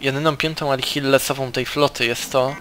jedyną piętą Achillesową tej floty jest to,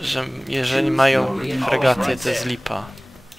że jeżeli mają fregaty, to jest lipa.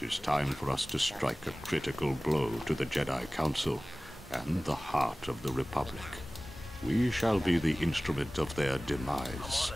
It is time for us to strike a critical blow to the Jedi Council and the heart of the Republic. We shall be the instrument of their demise.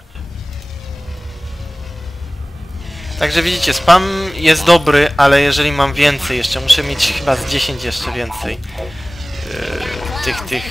Także widzicie, spam jest dobry, ale jeżeli mam więcej jeszcze, muszę mieć chyba z 10 jeszcze więcej yy, tych, tych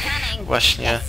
właśnie.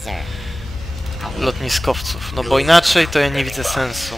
Lotniskowców. No bo inaczej to ja nie widzę sensu.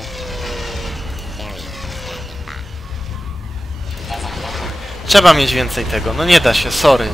Trzeba mieć więcej tego, no nie da się, sorry.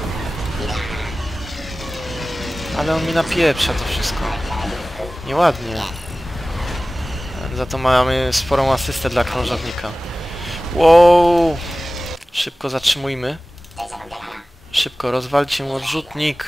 Ale on mi napieprza to wszystko. Nieładnie. Za to mamy sporą asystę dla krążownika. Wow! Szybko zatrzymujmy. Szybko, rozwalcie mu odrzutnik.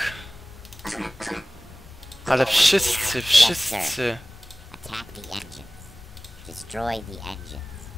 Ale wszyscy, wszyscy.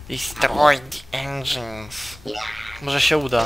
Destroy the engines. Może się uda.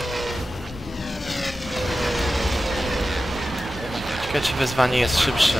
Ciekawe czy wyzwanie jest szybsze.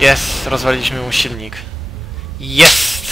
Jest! Rozwaliliśmy mu silnik. Jest!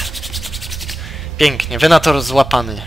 Pięknie. Venator złapany.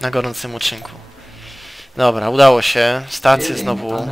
Na gorącym uczynku. Dobra, udało się. Stację znowu.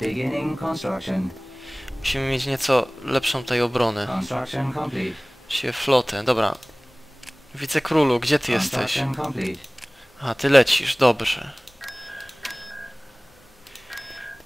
Beginning construction. Musimy mieć nieco lepszą tutaj obronę. Construction complete. Się flotę. Dobra. Wicekrólu, gdzie ty jesteś? A, ty lecisz, dobrze.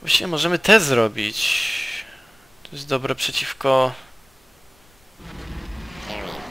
Właściwie możemy te zrobić. To jest dobre przeciwko...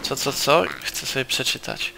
Co, co, co? Chcę sobie przeczytać.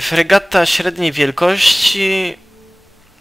Fregata średniej wielkości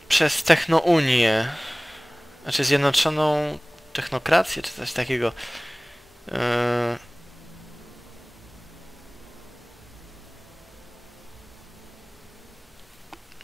przez Technounię. Znaczy Zjednoczoną Technokrację, czy coś takiego. Yy...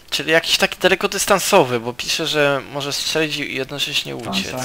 Czyli jakiś taki dalekodystansowy, bo pisze, że może strzelić i jednocześnie uciec.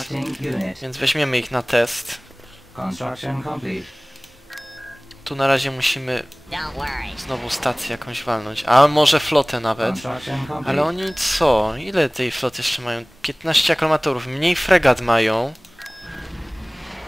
Więc weźmiemy ich na test. Construction complete. Tu na razie musimy znowu stację jakąś walnąć. A może flotę nawet. Construction complete. Ale oni co? Ile tej floty jeszcze mają? 15 akromatorów. Mniej fregat mają.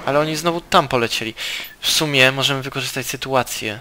Ale oni znowu tam polecieli. W sumie możemy wykorzystać sytuację.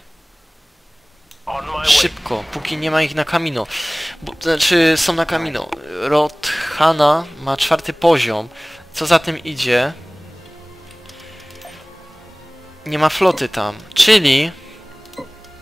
Szybko, póki nie ma ich na kamino. Bo, znaczy są na kamino. Rothana ma czwarty poziom. Co za tym idzie? Nie ma floty tam. Czyli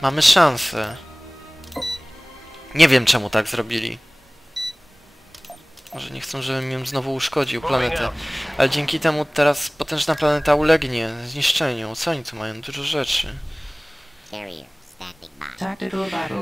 mamy szansę. Nie wiem czemu tak zrobili. Może nie chcą, żebym ją znowu uszkodził, planetę. Ale dzięki temu teraz potężna planeta ulegnie zniszczeniu. Co oni tu mają? Dużo rzeczy.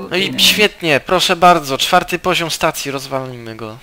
No i świetnie, proszę bardzo. Czwarty poziom stacji, rozwalimy go.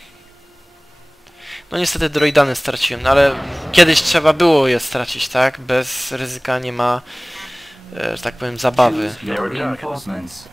No niestety droidany straciłem, no ale kiedyś trzeba było je stracić, tak? Bez ryzyka nie ma, e, że tak powiem, zabawy. Choose your reinforcements.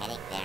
Heading there now.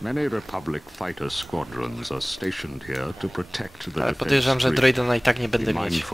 Many Republic fighter squadrons are stationed here to protect the Ale podejrzewam, że droidana i tak nie będę mieć.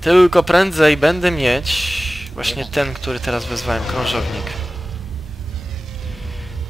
Tylko prędzej będę mieć właśnie ten, który teraz wezwałem, krążownik.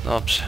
Dobrze.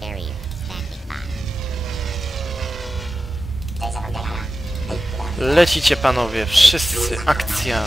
Carrier standing by. Lecicie panowie, wszyscy, akcja.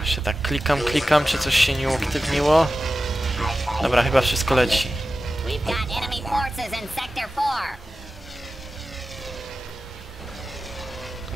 Jeszcze tak klikam, klikam, czy coś się nie uaktywniło. Dobra, chyba wszystko leci. We've got enemy forces in Sector 4.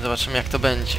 Zobaczymy jak to będzie.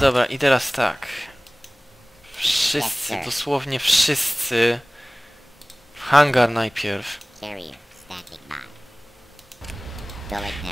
Dobra, i teraz tak. Wszyscy, dosłownie wszyscy. W hangar najpierw.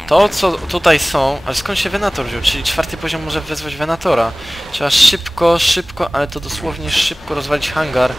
To co tutaj są, ale skąd się Venator wziął? Czyli czwarty poziom może wezwać Venatora. Trzeba szybko, szybko, ale to dosłownie szybko rozwalić hangar,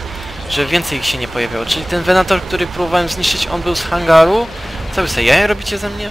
żeby więcej ich się nie pojawiało. Czyli ten Venator, który próbowałem zniszczyć, on był z hangaru? Co wy sobie jaja robicie ze mnie?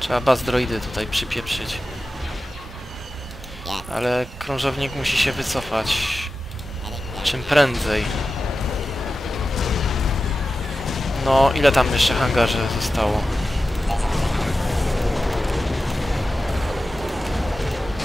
Trzeba baz droidy tutaj przypieprzyć. Ale krążownik musi się wycofać. Czym prędzej. No, ile tam jeszcze hangarze zostało?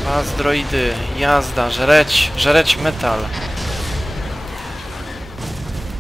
Was droidy, jazda, żreć, żreć metal.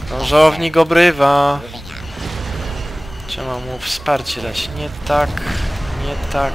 Krążownik obrywa. Trzeba mu wsparcie dać. Nie tak, nie tak.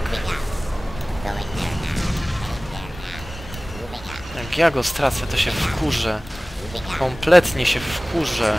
Jak ja go stracę, to się wkurzę. Kompletnie się wkurzę.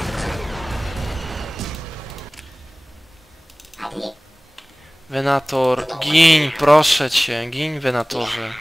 Venator, gin, proszę cię, gin Venatorze.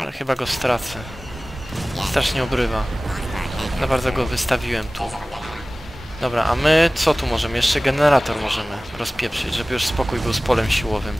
Ale chyba go stracę. Strasznie obrywa. Za bardzo go wystawiłem tu. Dobra, a my co tu możemy? Jeszcze generator możemy rozpieprzyć, żeby już spokój był z polem siłowym.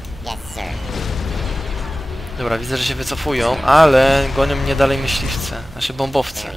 Dobra, widzę, że się wycofują, ale gonią mnie dalej myśliwce, znaczy bombowce.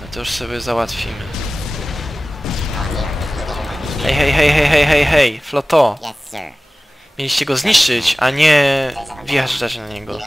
No to już sobie załatwimy. Hej, hej, hej, hej, hej, hej, hej, floto! Mieliście go zniszczyć, a nie wjeżdżać na niego.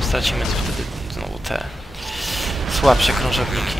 Stracimy wtedy znowu te słabsze krążowniki.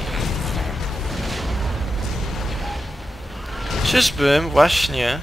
Czyżbym właśnie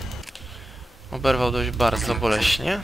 oberwał dość bardzo boleśnie,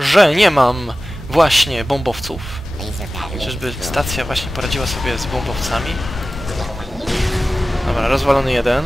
że nie mam właśnie bombowców. Czyżby stacja właśnie poradziła sobie z bombowcami? Dobra, rozwalony jeden.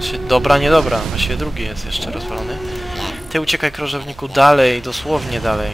Znaczy, dobra, niedobra. Właściwie drugi jest jeszcze rozwalony. Ty uciekaj krążowniku dalej, dosłownie dalej.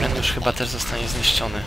Ten już chyba też zostanie zniszczony.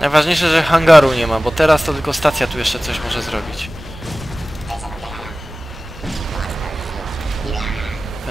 Najważniejsze, że hangaru nie ma, bo teraz to tylko stacja tu jeszcze coś może zrobić.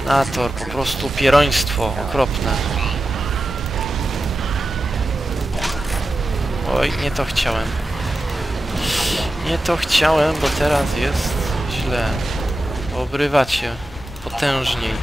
Venator, po prostu pieroństwo, okropne. Oj, nie to chciałem. Nie to chciałem, bo teraz jest źle. Obrywacie potężniej.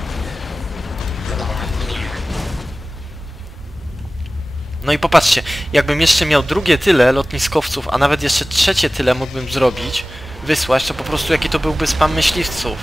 No i popatrzcie, jakbym jeszcze miał drugie tyle lotniskowców, a nawet jeszcze trzecie tyle mógłbym zrobić, wysłać, to po prostu jaki to byłby spam myśliwców.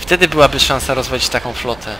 Wtedy byłaby szansa rozwalić taką flotę.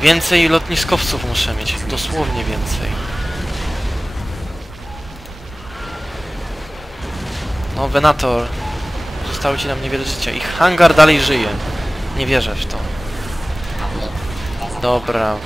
Więcej lotniskowców muszę mieć, dosłownie więcej. No, Venator. Zostało ci nam niewiele życia. Ich hangar dalej żyje. Nie wierzę w to. Dobra.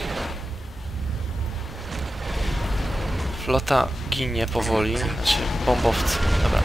Flota ginie powoli. Znaczy, bombowcy. Dobra.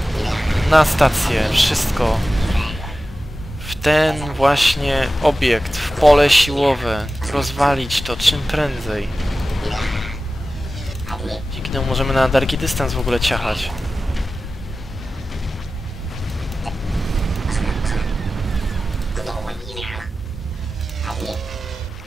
Na stację. Wszystko. Ten właśnie obiekt. W pole siłowe. Rozwalić to czym prędzej. Dzięki temu możemy na daleki dystans w ogóle ciachać.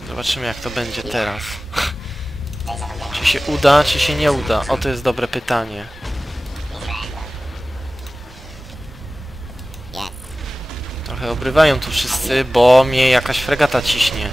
Zobaczymy jak to będzie teraz. Czy się uda, czy się nie uda? O, to jest dobre pytanie. Trochę obrywają tu wszyscy, bo mnie jakaś fregata ciśnie.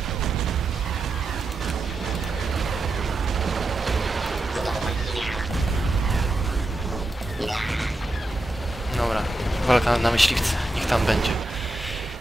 Dobra, walka na myśliwce, niech tam będzie.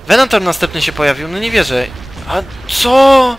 Venator następny się pojawił, no nie wierzę. A co?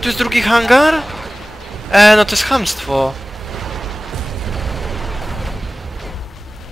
Tu jest drugi hangar? E, no to jest chamstwo.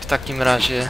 W takim razie...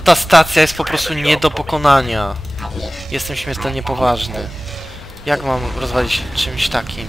To ta stacja jest po prostu nie do pokonania. Jestem śmiertelnie poważny. Jak mam rozwalić czymś takim?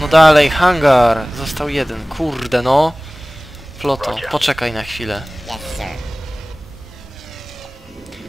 No dalej, hangar! Został jeden. Kurde no. Floto, poczekaj na chwilę.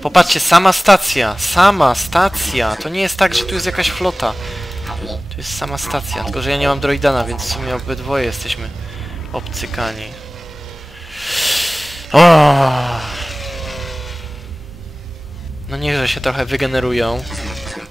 Popatrzcie, sama stacja, sama stacja. To nie jest tak, że tu jest jakaś flota. Tu jest sama stacja, tylko że ja nie mam droidana, więc w sumie obydwoje jesteśmy obcykani. O! No niechże się trochę wygenerują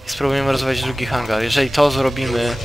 i spróbujemy rozwijać drugi hangar. Jeżeli to zrobimy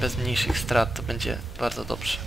bez mniejszych strat, to będzie bardzo dobrze.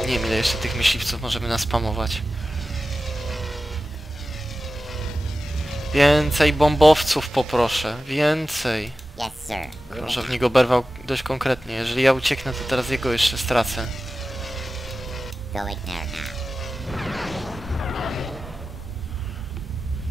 Nie wiem ile jeszcze tych myśliwców możemy naspamować. Więcej bombowców poproszę, więcej. Yes, sir. Out. Krążownik oberwał dość konkretnie. Jeżeli ja ucieknę, to teraz jego jeszcze stracę. Going there now.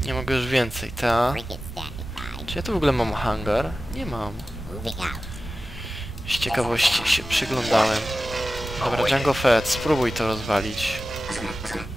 Nie mogę już więcej, ta. Frigate standing by. Czy ja tu w ogóle mam hangar? Nie mam. Moving out. Z ciekawości się przyglądałem. Dobra, Django Fett, spróbuj to rozwalić.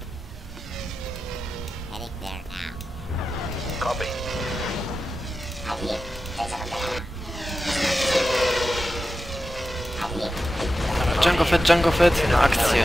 Django Fett, Django Fett, na akcję.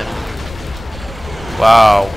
Wow.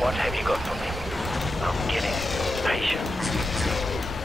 What have you got for me? I'm getting patient.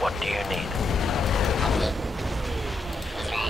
What do you need?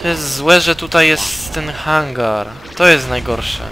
To jest złe, że tutaj jest ten hangar. To jest najgorsze.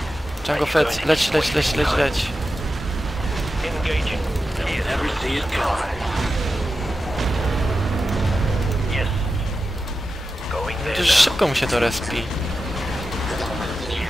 Django Fett, leć, leć, leć, leć, leć. Przecież szybko mu się to respi.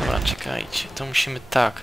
Dobra, czekajcie. To musimy tak.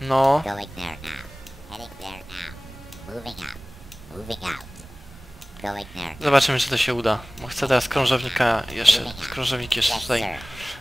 No. Zobaczymy, czy to się uda. Bo chcę teraz krążownika jeszcze, krążownik jeszcze tutaj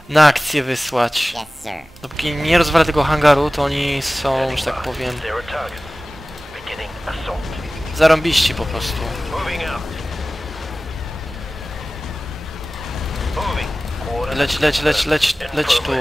na akcję wysłać. Dopóki nie rozwalę tego hangaru, to oni są, że tak powiem, zarąbiści po prostu. Moving out. Moving. Quarter. Leć, leć, leć, leć, leć tu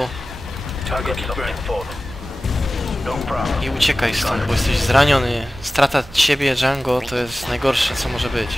i uciekaj stąd, bo jesteś zraniony. Strata ciebie, Django, to jest najgorsze, co może być.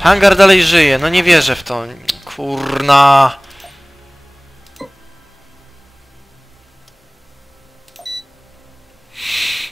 Hangar dalej żyje, no nie wierzę w to. Kurna.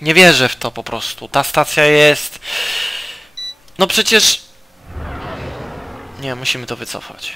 Nie wierzę w to po prostu. Ta stacja jest... No przecież... Nie, musimy to wycofać.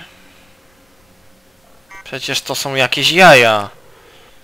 Przecież to są jakieś jaja.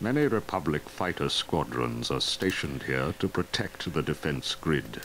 Many Republic fighter squadrons are stationed here to protect the defense grid.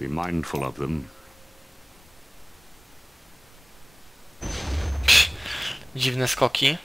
Be mindful of them Dziwne skoki.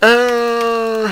Eee,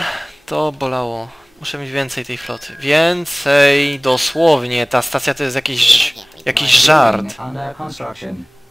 to bolało. Muszę mieć więcej tej floty. Więcej, dosłownie. Ta stacja to jest jakiś, jakiś żart.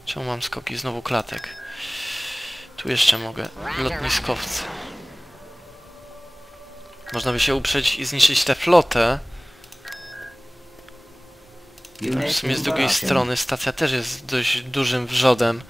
Czemu mam skoki? Znowu klatek. Tu jeszcze mogę. Lotniskowce. Można by się uprzeć i zniszczyć tę flotę. W sumie z drugiej strony stacja też jest dość dużym wrzodem.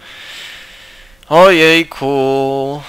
Ojejku!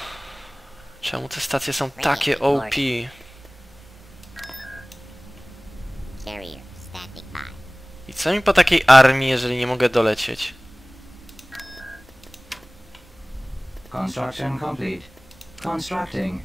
Czemu te stacje są takie OP? I co mi po takiej armii, jeżeli nie mogę dolecieć? Construction complete. Constructing.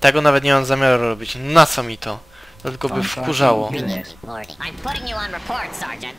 Tego nawet nie mam zamiaru robić. Na co mi to? To tylko by wkurzało. Unit. Reporting. I'm putting you on report, Sergeant.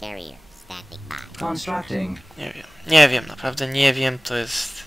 Carrier standing by. Constructing. Nie wiem. Nie wiem, naprawdę nie wiem. To jest...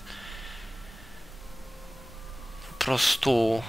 Po prostu...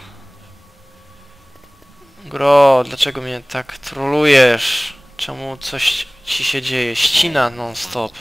Gro, dlaczego mnie tak trolujesz? Czemu coś ci się dzieje? Ścina non-stop.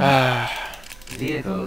Ech,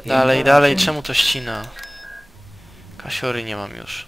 dalej, dalej, czemu to ścina? Kasiory nie mam już.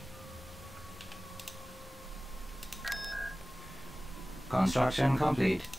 Construction complete.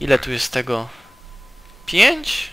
Ile tu jest tego? Pięć?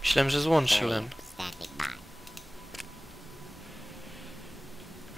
Myślałem, że złączyłem.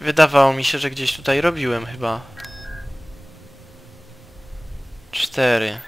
Wydawało mi się, że gdzieś tutaj robiłem chyba. Cztery.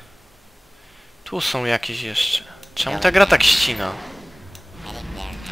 Tu są jakieś jeszcze. Czemu ta gra tak ścina?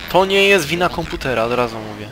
To nie jest wina komputera, od razu mówię.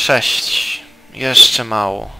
Sześć. Jeszcze mało.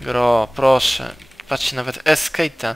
Gro, proszę. Patrzcie, nawet Escape'a.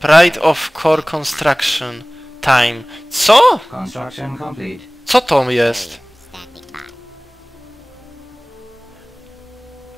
Pride of Core Construction Time. Co? Construction complete. Co to jest?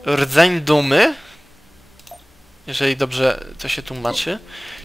Rdzeń dumy, jeżeli dobrze to się tłumaczy,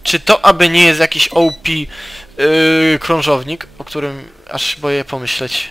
czy to aby nie jest jakiś OP yy, krążownik, o którym aż boję pomyśleć.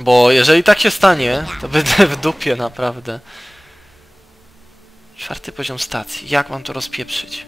Bo jeżeli tak się stanie, to będę w dupie naprawdę. Czwarty poziom stacji. Jak mam to rozpieprzyć?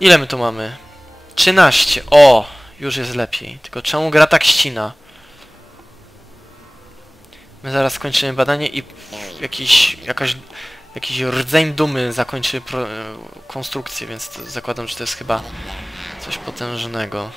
Ile my tu mamy? 13. O! Już jest lepiej. Tylko czemu gra tak ścina? My zaraz skończymy badanie i jakiś, jakaś, jakiś rdzeń dumy zakończy pro, e, konstrukcję, więc to zakładam, że to jest chyba coś potężnego.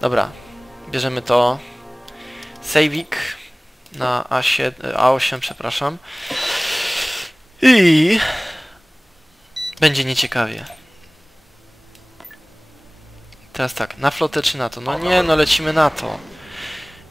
Dobra. Bierzemy to. Savik na A7, A8, przepraszam. I będzie nieciekawie. Teraz tak, na flotę czy na to? No nie, no lecimy na to.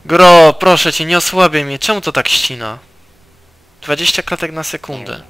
Gro, proszę cię, nie osłabiaj mnie. Czemu to tak ścina? 20 klatek na sekundę.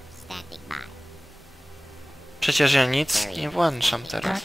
Przecież ja nic nie włączam teraz.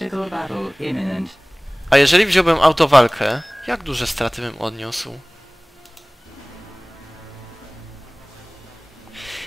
A jeżeli wziąłbym autowalkę, jak duże straty bym odniósł?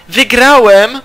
Wygrałem!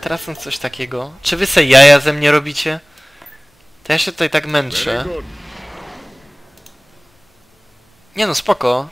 Tracąc coś takiego. Czy wy se jaja ze mnie robicie? To ja się tutaj tak męczę. Nie no, spoko.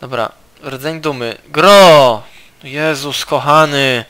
Dobra, rdzeń dumy. Gro! Jezus kochany!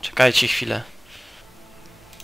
Czekajcie chwilę.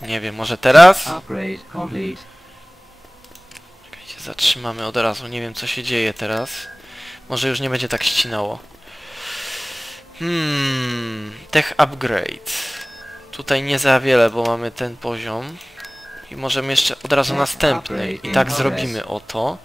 Nie wiem, może teraz? Czekajcie, zatrzymamy od razu. Nie wiem, co się dzieje teraz. Może już nie będzie tak ścinało. Hmm, tech upgrade. Tutaj nie za wiele, bo mamy ten poziom. I możemy jeszcze od razu następny. I tak zrobimy o to.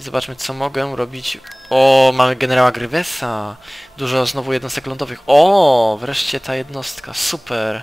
I zobaczmy, co mogę robić. O, mamy generała Grywesa. Dużo znowu jednostek lądowych. O, wreszcie ta jednostka. Super.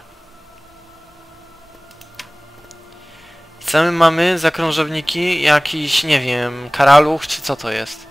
I co my mamy za krążowniki? Jakiś, nie wiem, karaluch, czy co to jest?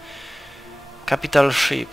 Capital Ship.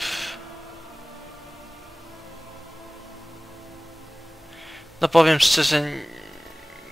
No powiem szczerze,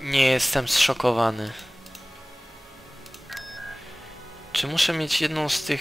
nie jestem zszokowany. Czy muszę mieć jedną z tych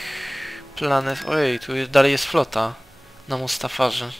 planet? Ojej, tu dalej jest flota na Mustafarze.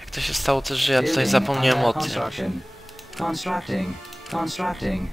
Jak to się stało też, że ja tutaj zapomniałem o tym. Construction. Constructing. Constructing.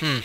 Hmm,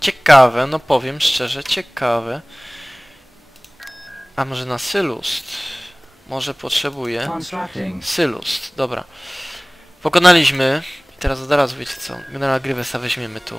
ciekawe, no powiem szczerze, ciekawe. A może na Sylust? Może potrzebuję. Sylust, dobra. Pokonaliśmy. I teraz od razu wiecie co? Generała Grywesa weźmiemy tu.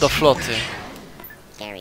Do floty.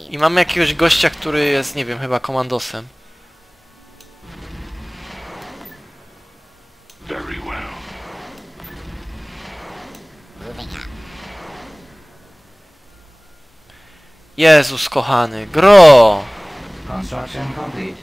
I mamy jakiegoś gościa, który jest, nie wiem, chyba komandosem. Jezus kochany, gro! Construction complete.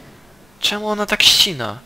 Czemu ona tak ścina?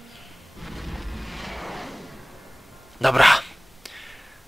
Dobra.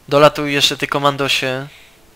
Dolatuj jeszcze ty komandosie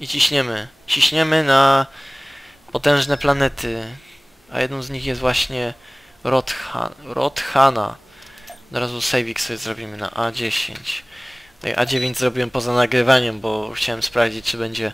i ciśniemy. Ciśniemy na potężne planety. A jedną z nich jest właśnie Rothan Rothana. Od razu saving sobie zrobimy na A10. Tutaj A9 zrobiłem poza nagrywaniem, bo chciałem sprawdzić czy będzie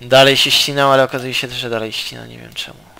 dalej się ścinał, ale okazuje się, że dalej ścina, nie wiem czemu.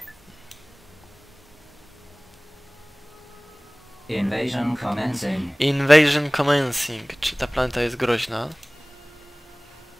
Invasion commencing. Invasion commencing. Czy ta planeta jest groźna?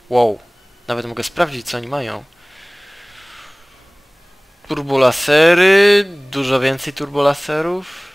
Wow. Nawet mogę sprawdzić, co oni mają. Turbolasery. Dużo więcej turbolaserów.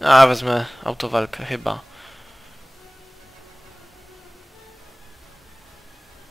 A, wezmę autowalkę chyba.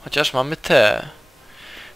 Chociaż mamy te.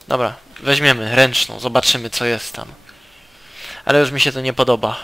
Dobra, weźmiemy ręczną, zobaczymy co jest tam. Ale już mi się to nie podoba.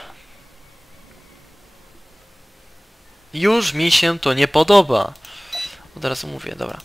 Już mi się to nie podoba. Od razu mówię, dobra.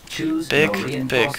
Pyk, no pyk.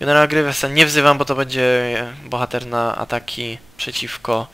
Generała Grywesa nie wzywam, bo to będzie bohater na ataki przeciwko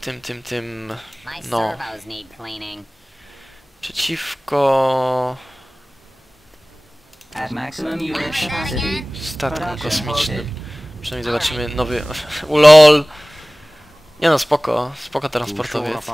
tym, tym, tym, No. przeciwko statkom kosmicznym. Przynajmniej zobaczymy nowy... Ulol! Nie no, spoko, spoko transportowiec.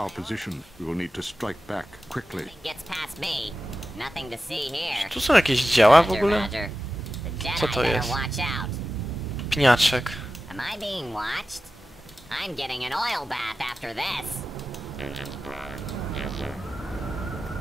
here. Tu są jakieś działa w ogóle? Co to jest? Pniaczek.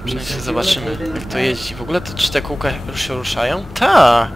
Przynajmniej zobaczymy, jak to jeździ. W ogóle to, czy te kółka się ruszają? Ta!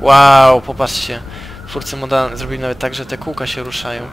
Wow, popatrzcie. Twórcy moda zrobili nawet tak, że te kółka się ruszają.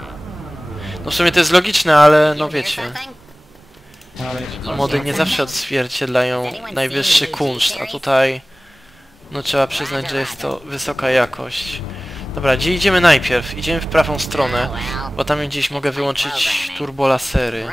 No w sumie to jest logiczne, ale no wiecie. Mody nie zawsze odzwierciedlają najwyższy kunszt, a tutaj no trzeba przyznać, że jest to wysoka jakość. Dobra, gdzie idziemy najpierw? Idziemy w prawą stronę, bo tam gdzieś mogę wyłączyć turbolasery.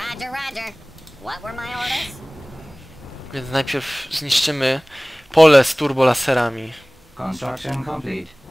Więc najpierw zniszczymy pole z turbolaserami. Construction complete.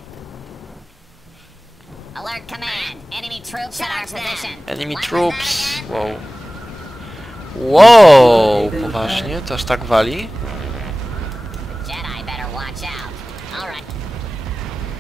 Alert command. Enemy troops at our position. Enemy troops. Wow. Wow, poważnie? To aż tak wali? Jedi better watch out. Alright,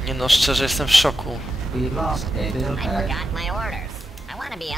Nie no, szczerze jestem w szoku.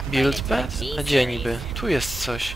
Build pad. A gdzie niby? Tu jest coś.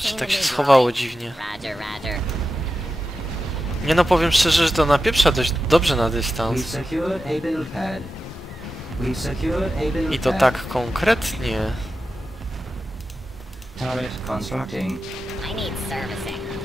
Seen tak się schowało dziwnie. Nie no, powiem szczerze, że to napieprza dość dobrze na dystans. I to tak konkretnie.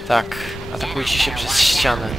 Tak, atakujcie się przez ścianę.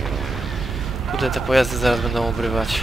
Kurde, te pojazdy zaraz będą obrywać.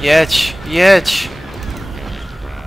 Jedź, jedź!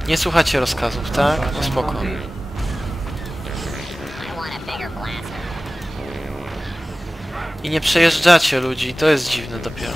Nie słuchacie rozkazów, tak? No spoko. I nie przejeżdżacie ludzi, to jest dziwne dopiero.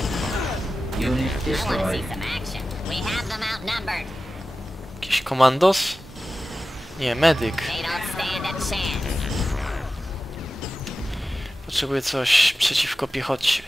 Unit destroyed. Jakiś komandos? Nie, medyk. Potrzebuję coś przeciwko piechocie.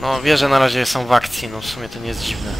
No, wie, że na razie są w akcji, no w sumie to nie jest dziwne.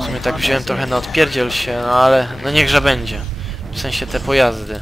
W sumie tak wziąłem trochę na odpierdziel się, no ale no niechże będzie. W sensie te pojazdy.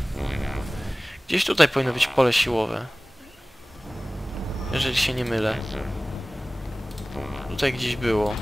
Gdzieś tutaj powinno być pole siłowe. Jeżeli się nie mylę. Tutaj gdzieś było.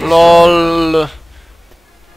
LOL!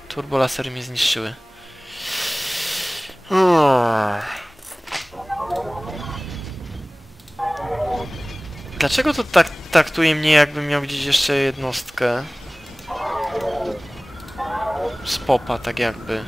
Turbolasery mnie zniszczyły. Hmm. Dlaczego to tak traktuje mnie jakbym miał gdzieś jeszcze jednostkę? Z popa, tak jakby.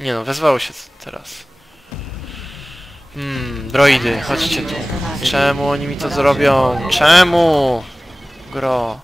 Nie no, wezwało się teraz. Hmm, droidy, chodźcie tu. Czemu oni mi to zrobią? Czemu? Gro.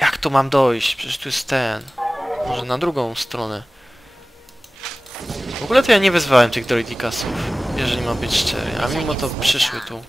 Jak tu mam dojść? Przecież tu jest ten. Może na drugą stronę. W ogóle to ja nie wezwałem tych droidikasów, jeżeli mam być szczery, a mimo to przyszły tu.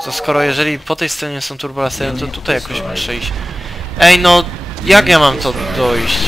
Co skoro jeżeli po tej stronie są turbolasery, to tutaj jakoś muszę iść. Ej no, jak ja mam to dojść?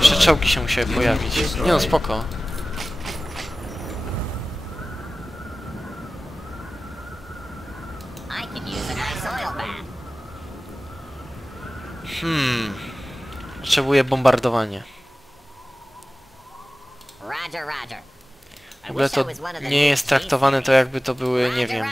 Przyczołki się musiały pojawić. Nie no, spoko. Hmm. Potrzebuję bombardowanie. W ogóle to nie jest traktowane to jakby to były, nie wiem,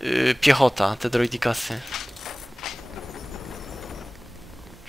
yy, piechota, te droidikasy.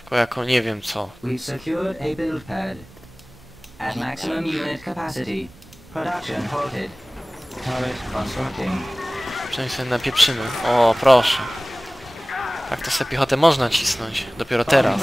Tylko jako nie wiem co. We've secured a build pad. At maximum unit capacity. Production halted. Turret constructing. Przynajmniej sobie napieprzymy. O, proszę. Tak to sobie piechotę można cisnąć. Dopiero teraz.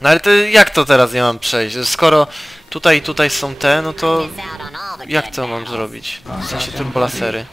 No ale to jak to teraz ja mam przejść? Skoro tutaj i tutaj są te, no to The jak to mam zrobić? W sensie turbolasery.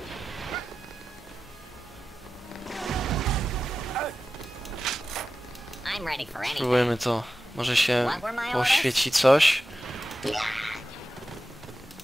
Spróbujemy to. Może się poświeci coś?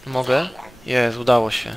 Mogę? Jest, udało się.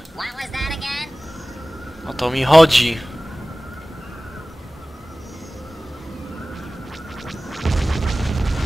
O to mi chodzi.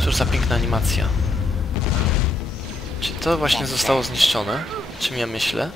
Cóż za piękna animacja. Czy to właśnie zostało zniszczone? Czym ja myślę?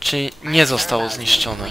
Czy nie zostało zniszczone?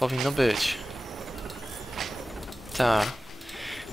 Powinno być. Tak.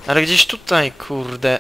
Ale gdzieś tutaj, kurde.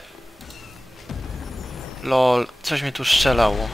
Lol, coś mnie tu strzelało.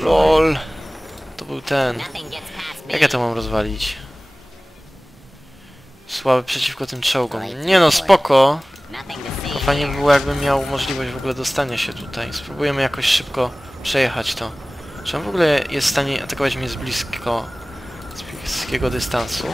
Lol. to był ten. Jak ja to mam rozwalić? Słaby przeciwko tym czołgom. Nie no, spoko. To fajnie by było jakbym miał możliwość w ogóle dostania się tutaj. Spróbujemy jakoś szybko przejechać to. Czy on w ogóle jest w stanie atakować mnie z blisko, z bliskiego dystansu?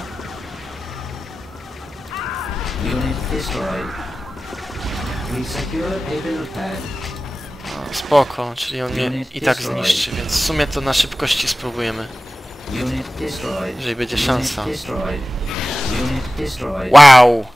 No, spoko, czyli on mnie i tak zniszczy, więc w sumie to na szybkości spróbujemy, jeżeli będzie szansa. Wow!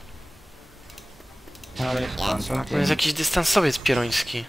To jest jakiś dystansowiec pieroński.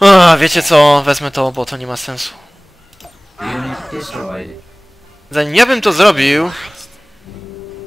A, wiecie co, wezmę to, bo to nie ma sensu. Zanim ja bym to zrobił,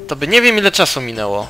to by nie wiem ile czasu minęło.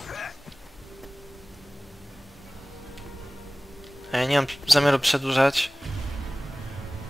A ja nie mam zamiaru przedłużać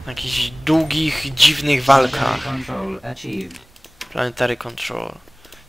na jakichś długich, dziwnych walkach. Planetary Control.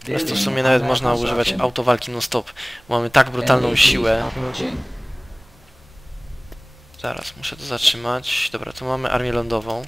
Teraz to w sumie nawet można używać autowalki non-stop. Mamy tak brutalną siłę. Zaraz, muszę to zatrzymać. Dobra, tu mamy armię lądową.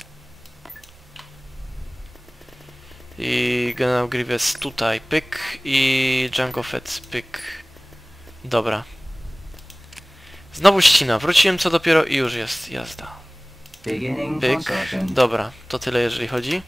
I General Grievous tutaj, pyk. I Django Fett, pyk. Dobra. Znowu ścina. Wróciłem co dopiero i już jest jazda. Pyk. Dobra, to tyle jeżeli chodzi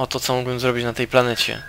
o to, co mógłbym zrobić na tej planecie.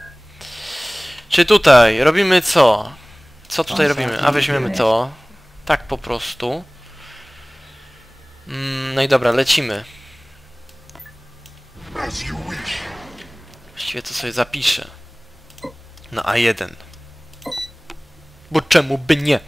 Czy tutaj robimy co? Co tutaj robimy? A weźmiemy to. Tak po prostu. Mm, no i dobra, lecimy. Właściwie to sobie zapiszę. Na A1. Bo czemu by nie?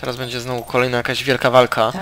Teraz będzie znowu kolejna jakaś wielka walka.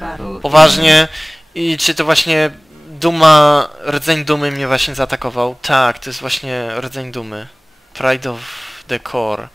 Battle. Poważnie. I czy to właśnie Duma, rdzeń Dumy mnie właśnie zaatakował? Tak, to jest właśnie rdzeń Dumy. Pride of the Core.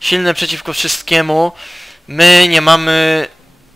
Silne przeciwko wszystkiemu. My nie mamy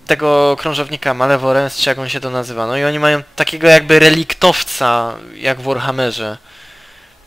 tego krążownika Malevolence, czy jak on się to nazywa. No i oni mają takiego jakby reliktowca, jak w Warhammerze.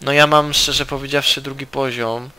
No ja mam, szczerze powiedziawszy, drugi poziom.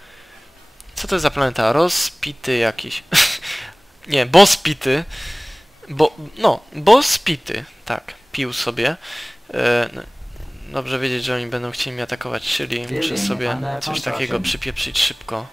Co to jest za planeta? Rozpity jakiś. nie, bospity. Bo, no, boss pity, tak, pił sobie. E, no, dobrze wiedzieć, że oni będą chcieli mnie atakować, czyli muszę sobie coś takiego przypieprzyć szybko.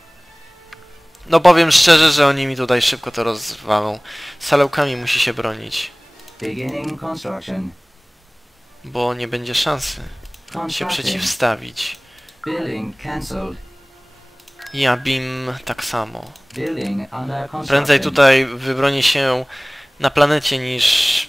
No powiem szczerze, że oni mi tutaj szybko to rozwalą. Salełkami musi się bronić, bo nie będzie szansy się przeciwstawić. Ja bim tak samo. Prędzej tutaj wybroni się na planecie niż